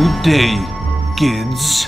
Good day, kids.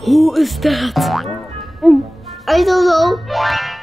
Who is that? Mm, I don't know.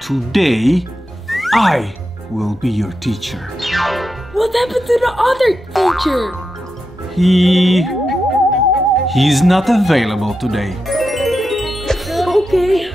Today, I will be your teacher. What happened to the other teacher? He. He's not available today. Okay.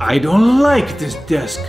I don't like this desk.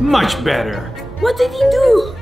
Much better. What did he do?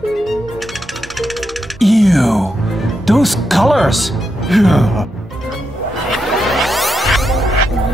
Ew! Those colors!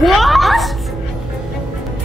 What?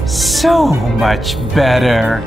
so much better.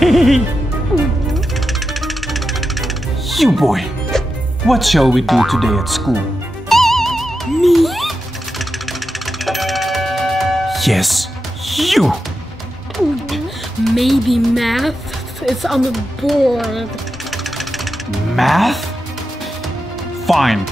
you boy, what shall we do today at school? Me? Yes, you! Maybe math? It's on the board. Math? Fine.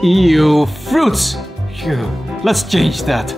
Ew, fruits! Phew, Let's change that.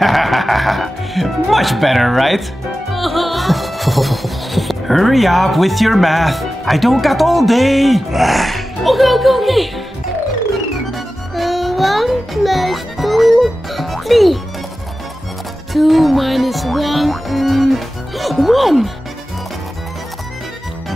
Much better, right? Hurry up with your math. I don't got all day.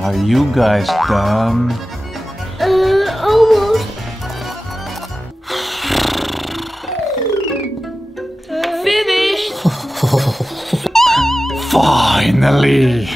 Are you guys dumb? Uh, almost. Finished. Finally!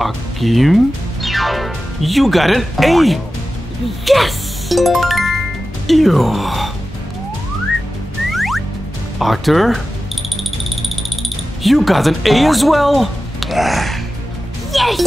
Akim? You got an A! Yes. Ew! Arthur? You got an A as well? Yes.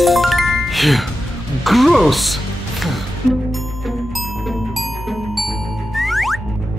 Gross!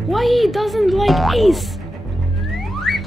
Why he doesn't like Ace?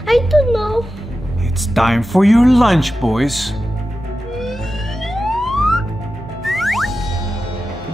I don't know. It's time for your lunch, boys.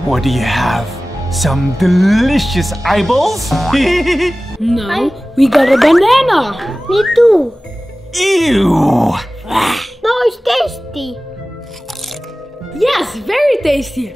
What do you have? Some delicious eyeballs? No, we got a banana. Me too. Ew! No, it's tasty. Yes, very tasty.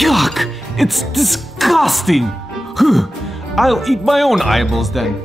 Yuck! It's disgusting! I'll eat my own eyeballs then.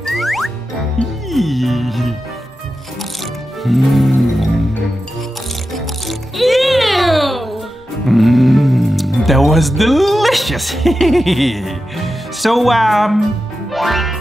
Eee. Hmm. That was delicious! so, um,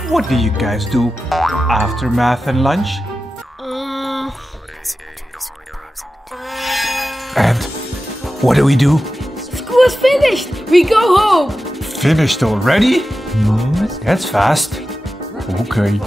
what do you guys do after math and lunch? And what do we do? school is finished. We go home. Finished already? That's fast. Okay.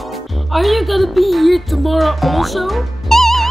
Are you gonna be here tomorrow also?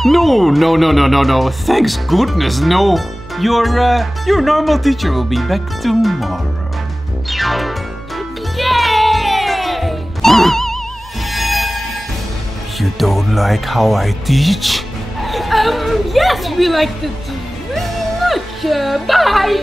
No, no, no, no, no, no. Thanks goodness, no. Your, uh, your normal teacher will be back tomorrow. Yay! You don't like how I teach? Um, yes, we like the tea very much. Uh, bye.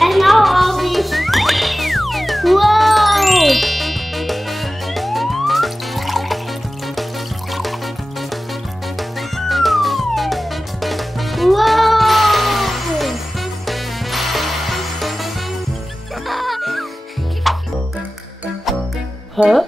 And now all these. Whoa! Huh?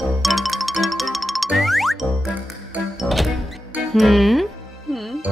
Hmm? Hmm?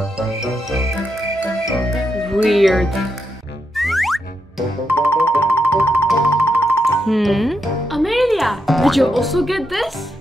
Weird. Hmm? Amelia, did you also get this?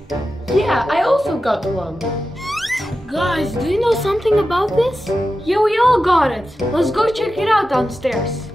Yeah, I also got one. Guys, do you know something about this? Yeah, we all got it. Let's go check it out downstairs.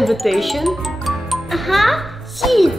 Invitation? Uh-huh. Cheese.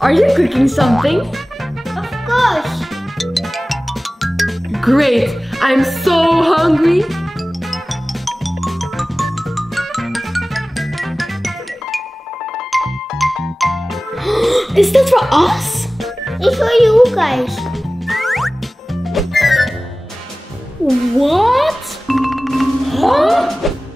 Are you cooking something? Of course. Great! I'm so hungry! Is that for us?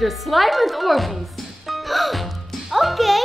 With your slime and Orbeez! Okay.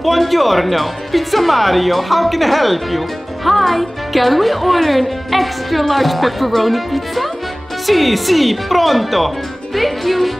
Buongiorno, Pizza Mario. How can I help you? Hi! Can we order an extra large pepperoni pizza? Sì, sì, pronto. Thank you!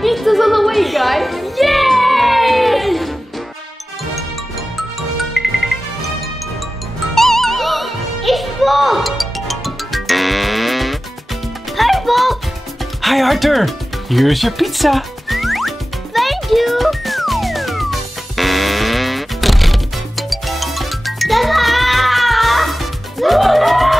Pizza's on the way, guys! Hi, Arthur. Here's your pizza. Thank you.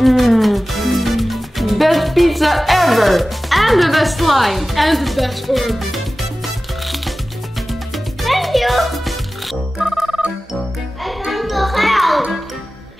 Mmm. Best pizza ever! And the best slime! And the best Orbeez!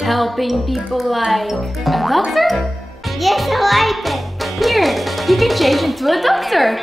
Helping people like a doctor? Yes, I like it. Here, you can change into a doctor!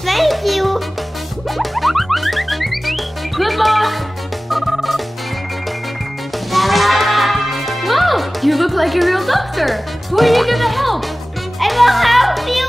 Thank you. Good luck! Ta-da. Wow, you look like a real doctor! Who are you gonna help? I will help you.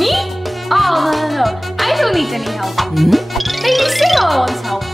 Me? Oh, no, no, no. I don't need any help. Maybe Singo wants help.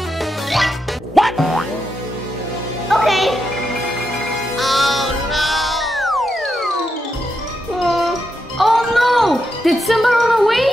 Simba run away?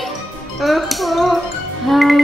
Uh-huh. Um,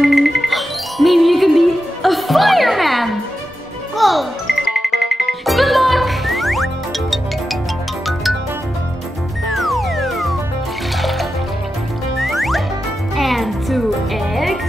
maybe you can be a fireman! Go. Good luck! And two eggs.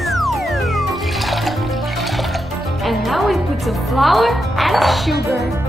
And now we put some flour and sugar.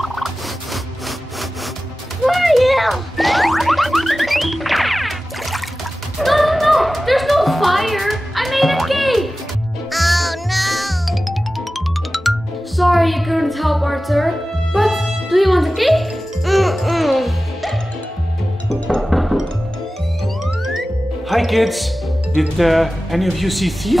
Kids. Did uh, any of you see Thief?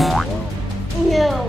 No.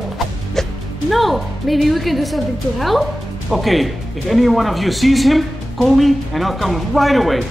No. Maybe we can do something to help? Okay, if any one of you sees him, call me and I'll come right away.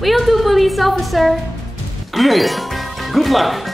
We'll do, police officer. Great. Good luck.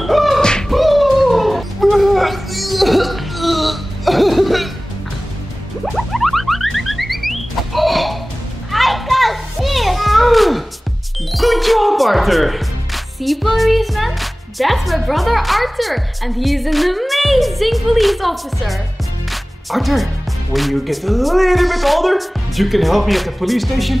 police station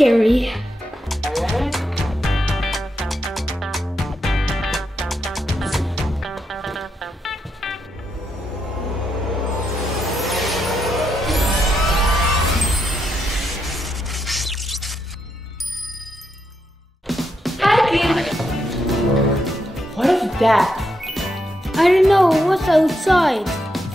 scary.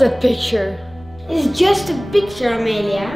a picture? It's just a picture, Amelia.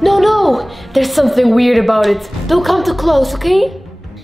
No, no, there's something weird about it. Don't come too close, okay?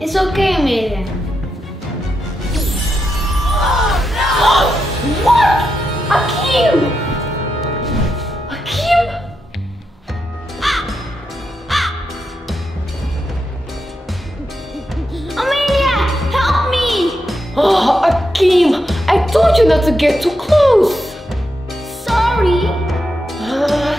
It's okay, Amelia. Oh, no! What? cube?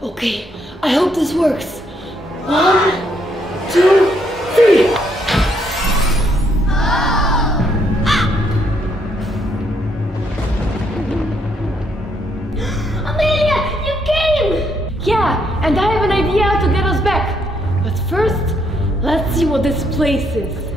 Okay, I hope this works. One, two, three. Yeah, and I have an idea to get us back. But first, let's see what this place is.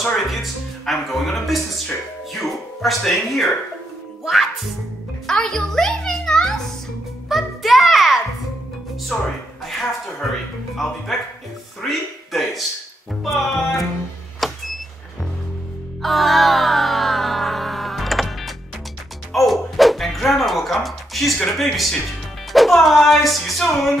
She's gonna babysit you. Bye! See you soon!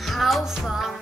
How far?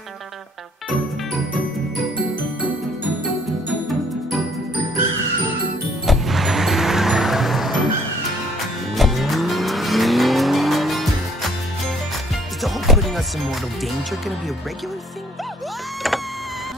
Is the whole putting us in mortal danger gonna be a regular thing?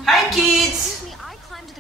Hi, kids!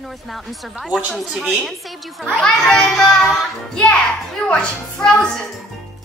North Mountain, survived watching TV? and saved you from Hi, Grandma! Yeah, we're watching Frozen.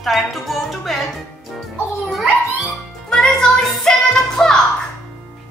Time to go to bed. Already? But it's only 7 o'clock!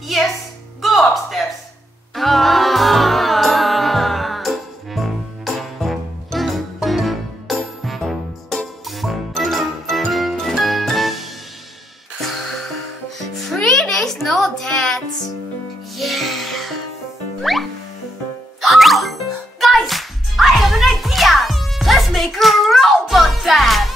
Yes, go upstairs. Ah.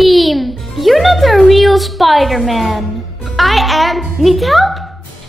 team! You're not a real Spider-Man. I am. Need help?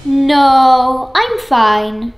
No, I'm fine.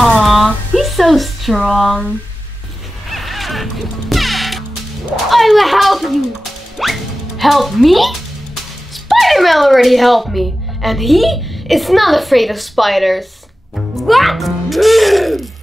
Aw, he's so strong. I will help you. Help me? Spider-Man already helped me. And he is not afraid of spiders. What?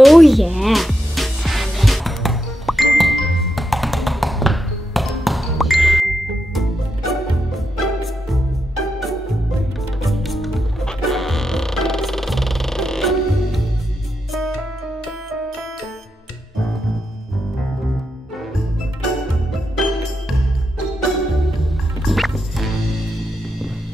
Oh yeah!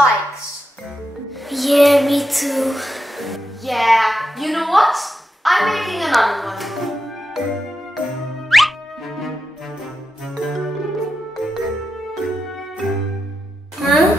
Likes. Yeah, me too. Yeah, you know what? I'm making another one. Huh?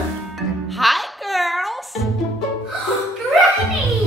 Hi, girls. Granny!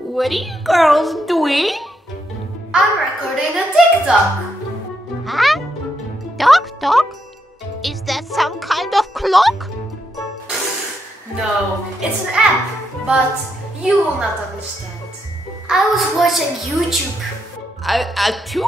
What are you girls doing? I'm recording a TikTok. Huh? Dog, dog? Is that some kind of clock? No, it's an app, but you will not understand. I was watching YouTube. A, a tube?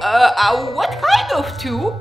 Uh, uh, what kind of tube?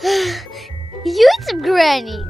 YouTube Granny.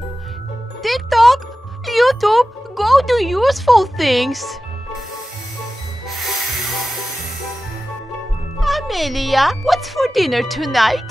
TikTok, YouTube, go do useful things. Amelia, what's for dinner tonight?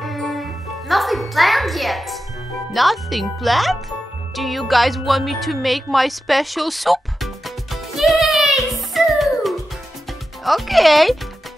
Mm, nothing planned yet. Nothing planned? Do you guys want me to make my special soup? Yay, soup! Okay.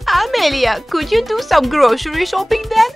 Amelia, could you do some grocery shopping then?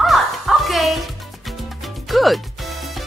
Oh, okay. Good.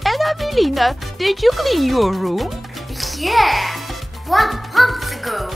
And Avelina, did you clean your room? Yeah, one month ago.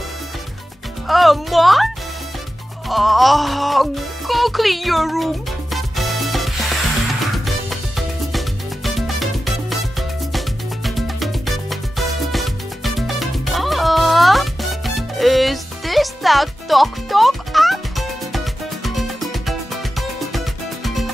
A month? Oh, go clean your room. Uh, is this the Tok Tok app?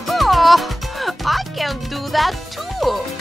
Oh, I can do that too.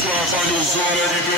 Granny?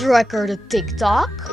Record TikTok?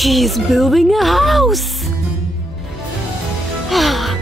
She is building a house! Ah,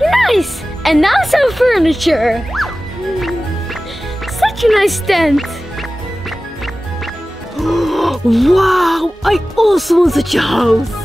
nice! And now some furniture! Such a nice tent! wow! I also want such a house!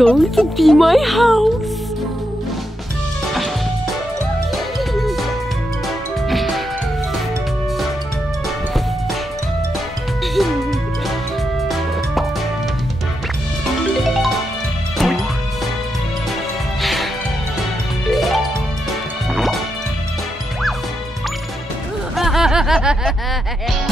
going to be my house.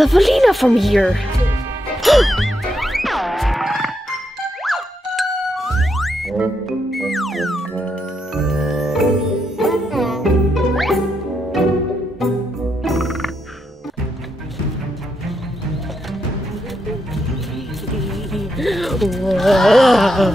the Valina from here.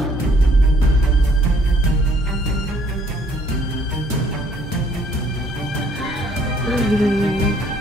Mm-hmm.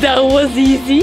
that was easy.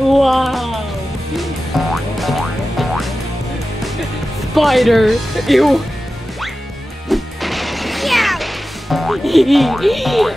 Wow. Spider. Ew.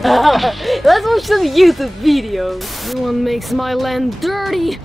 uh, let's watch some YouTube videos. one makes my land dirty.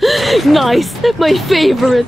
nice, my favorite.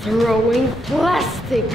Throwing plastic.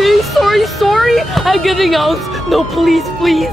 okay, sorry, sorry. I'm getting out. No, please, please.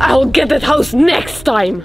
I'll get that house next time.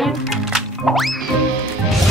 Thank you.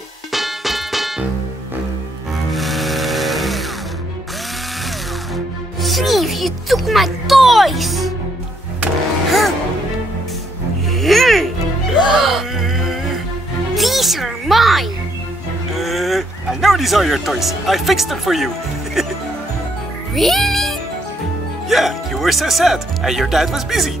Dad was busy.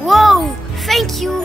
Whoa, thank you.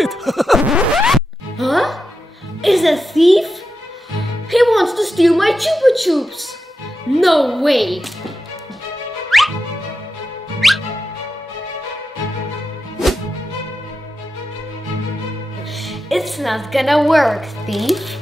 It! Huh? Is a thief? He wants to steal my Chupa Chups! No way! It's not gonna work, thief.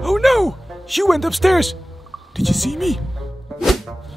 Oh no! She went upstairs! Did you see me?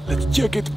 Let's check it.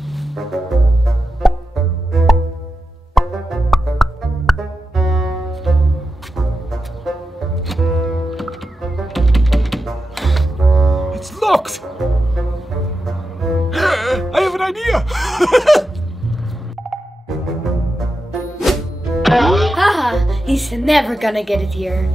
Never gonna get it here.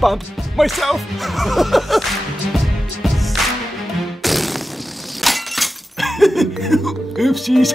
We're myself! Oopsies!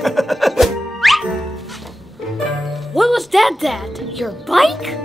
What was that, Dad? Your bike?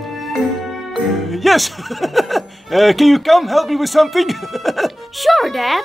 yes! uh, can you come help me with something? Sure, Dad.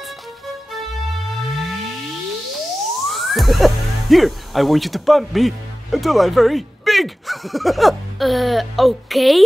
Here, I want you to pump me until I'm very big! Uh, okay.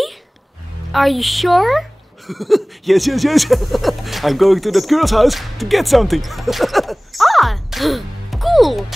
Are you sure? yes, yes, yes! I'm going to that girl's house to get something! Ah, cool.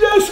yes!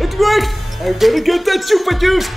it worked! I'm gonna get that super juice!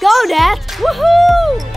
Go, is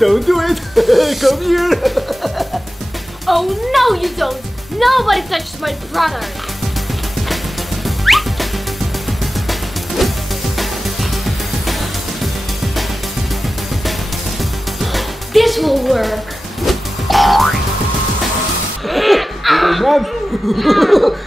don't do it! Come here! Oh no you don't! Nobody touches my brother! This will work!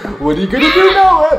What are you gonna do now?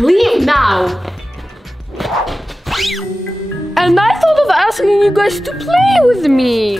Leave now. And I thought of asking you guys to play with me.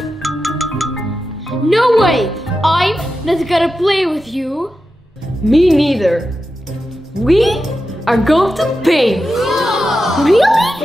No way! I'm not gonna play with you! Me neither. We are going to paint. Really?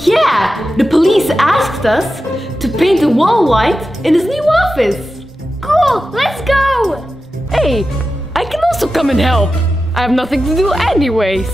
Yeah, the police asked us to paint the wall white in his new office. Cool! Let's go! Hey, I can also come and help. I have nothing to do anyways.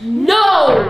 No!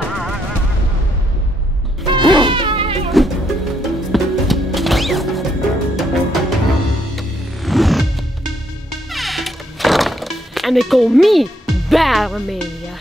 And they call me Bad Amelia.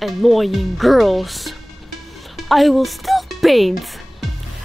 Annoying girls. I will still paint.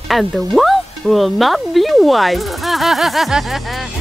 And the wall will not be white.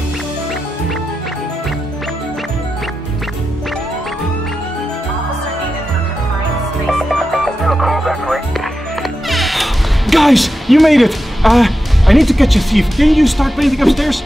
Guys, you made it! Uh, I need to catch a thief. Can you start painting upstairs?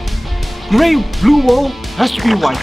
Gray, blue wall has to be white.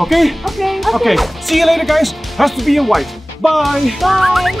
Okay? Okay. Okay. See you later, guys. Has to be in white. Bye. Bye!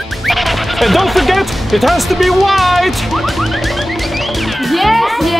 And don't forget, it has to be white. Yes, yes!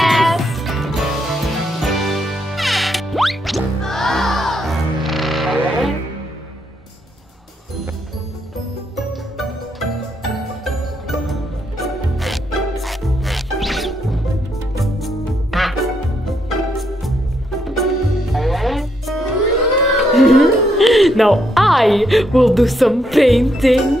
Now I will do some painting.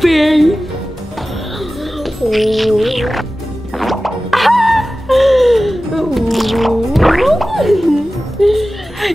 Paint.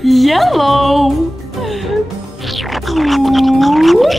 Yellow.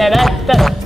I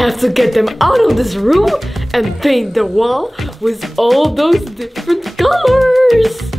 have to get them out of this room and paint the wall with all those different colors.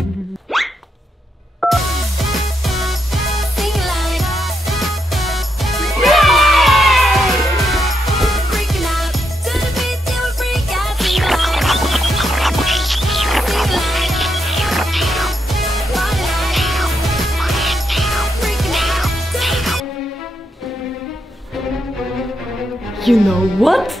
What?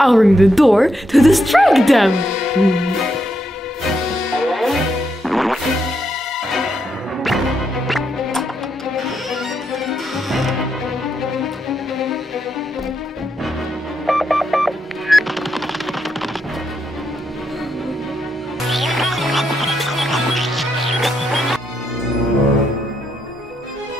I'll ring the door to distract them.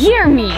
Hear me.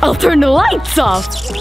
I'll turn the lights off.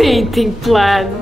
Painting plan.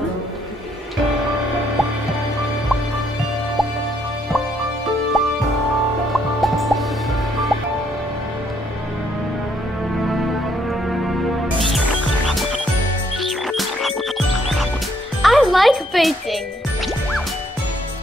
I like painting.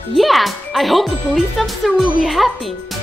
Yeah, I hope the police officer will be happy.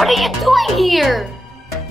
What are you doing here?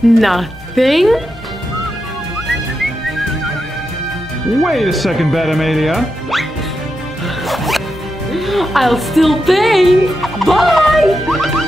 Nothing. Wait a second, Bad Amelia. I'll still paint. Bye.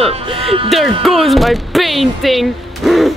there goes my painting.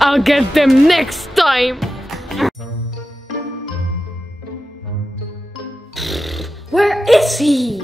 I'll get them next time. Where is he?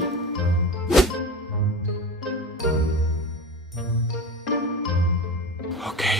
Okay.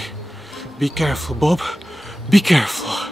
Be careful, Bob. Be careful.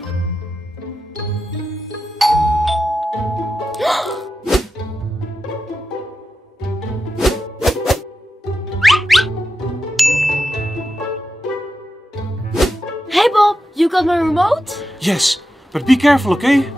Yes, but be careful, okay?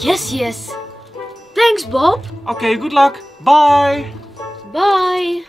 Yes, yes. Thanks, Bob. Okay, good luck. Bye. Bye.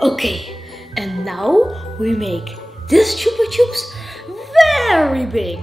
Okay, and now we make this Chupa Chups very big.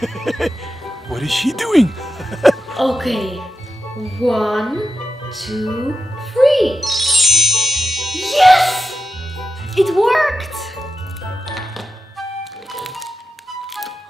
What is she doing? Okay, one, two, three. Yes! It worked!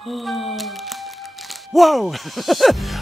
Whoa!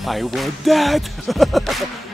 I want that!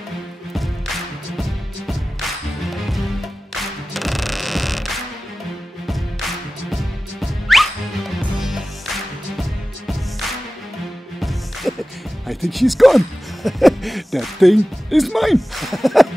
I think she's gone. That thing is mine.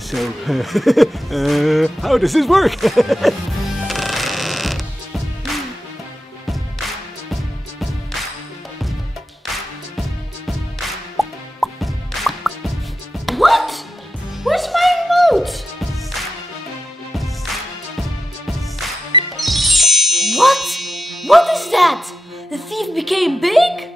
so, uh, how does this work?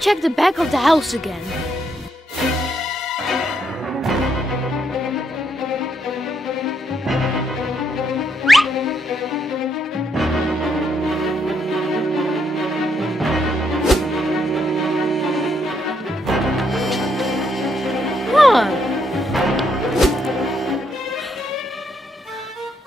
check the back of the house again.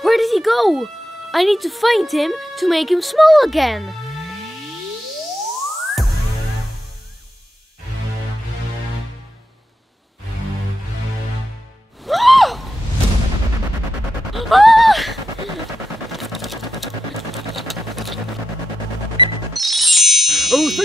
Where did he go? I need to find him to make him small again.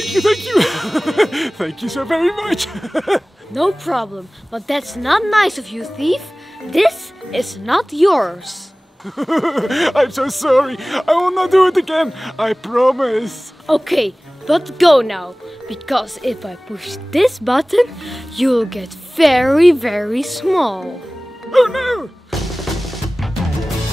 Thank you, thank you. thank you so very much. No problem, but that's not nice of you, thief. This is not yours. I'm so sorry. I will not do it again. I promise. Okay, but go now, because if I push this button, you'll get very, very small. Oh no!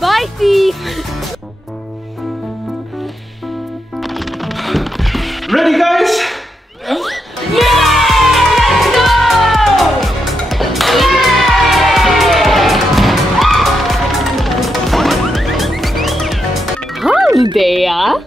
Bye, thief! Ready, guys? Holiday, ah?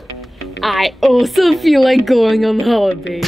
I also feel like going on holiday.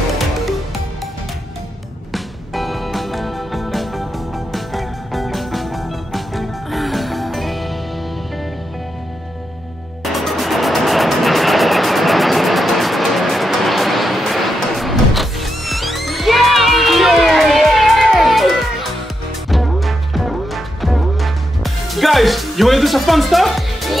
Guys, you wanna do some fun stuff? Go,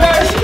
guys!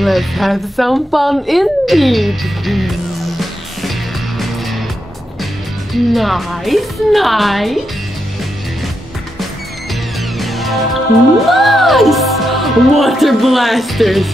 Let's have some fun indeed. Nice, nice. Nice! Water blasters.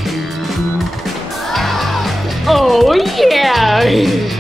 Oh yeah!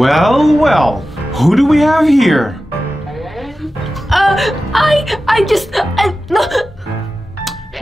Well, well, who do we have here? Uh, I, I just, I, no.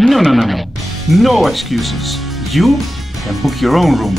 No, no, no, no. No excuses. You can book your own room.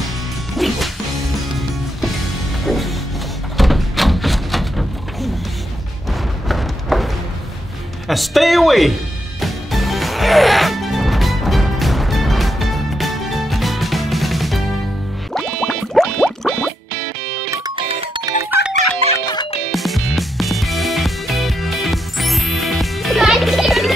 And stay away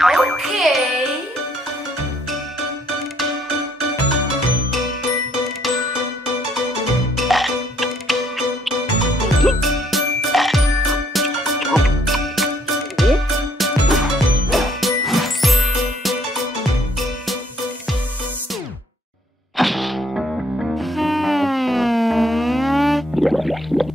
Okay.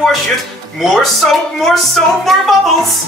wash it. More soap, more soap, more bubbles.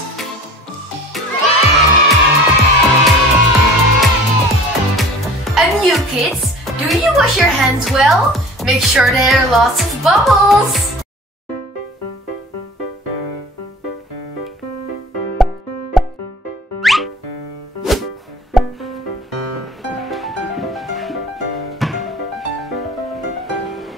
And you kids, do you wash your hands well? Make sure there are lots of bubbles.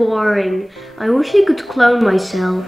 boring. I wish I could clone myself.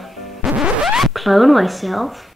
Clone myself?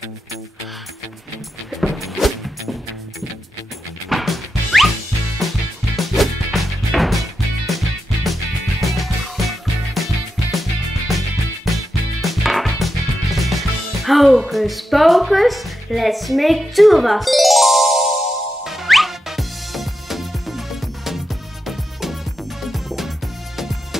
Hocus pocus, let's make two of us.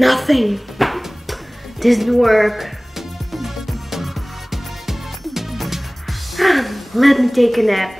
Nothing. Didn't work. Let me take a nap.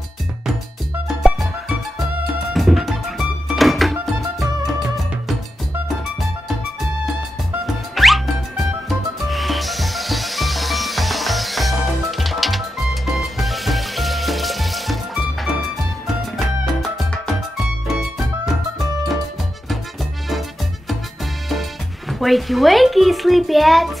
Sleepyheads!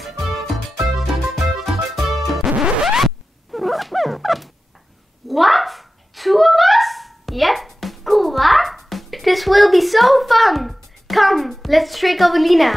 What? Two of us? Yep. Cool, huh? This will be so fun! Come, let's trick Avelina.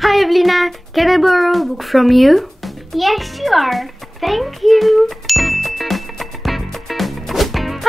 Hi Avelina, can I borrow a book from you? Yes, you are. Thank you.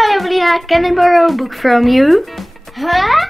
Hi Avelina, can I borrow a book from you? Huh?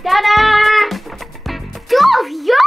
Ta-da! Two of you?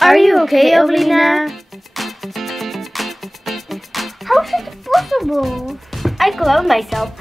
Are you okay, Avelina? How is it possible? I clone myself.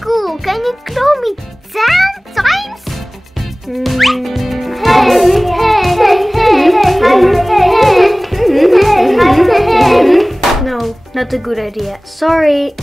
cool, can you clone me ten times? Hey, hey, hey, not a good idea. Sorry.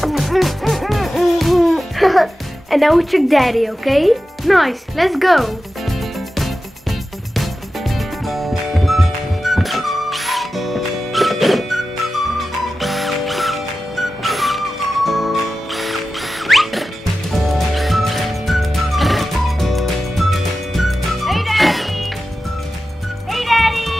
and now we check daddy, okay? Nice, let's go.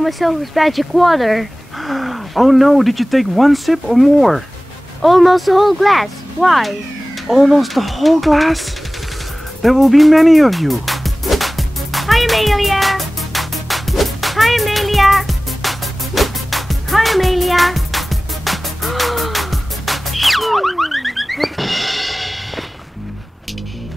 Myself with magic water. Oh no, did you take one sip or more? Almost a whole glass. Why? Almost the whole glass? There will be many of you.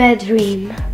Just